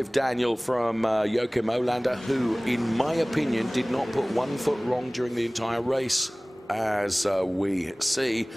Daniel from uh, Joakim Olander, who, in my opinion, did not put one foot wrong during the entire race, as uh, we see.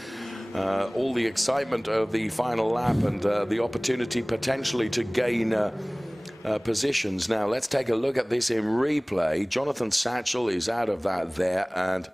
Uh, all the excitement of the final lap and uh, the opportunity potentially to gain uh, uh, positions. Now, let's take a look at this in replay. Jonathan Satchel is out of that there, and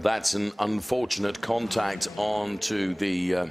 that's an unfortunate contact onto the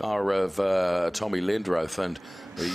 car of uh, Tommy Lindroth, and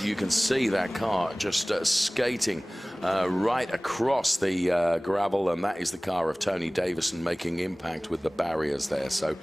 you can see that car just uh, skating uh, right across the uh, gravel, and that is the car of Tony Davison making impact with the barriers there. So,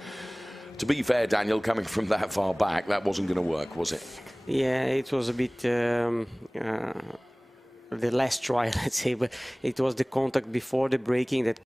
to be fair, Daniel, coming from that far back, that wasn't going to work, was it? Yeah, it was a bit. Um, uh, the last try, let's say, but it was the contact before the braking that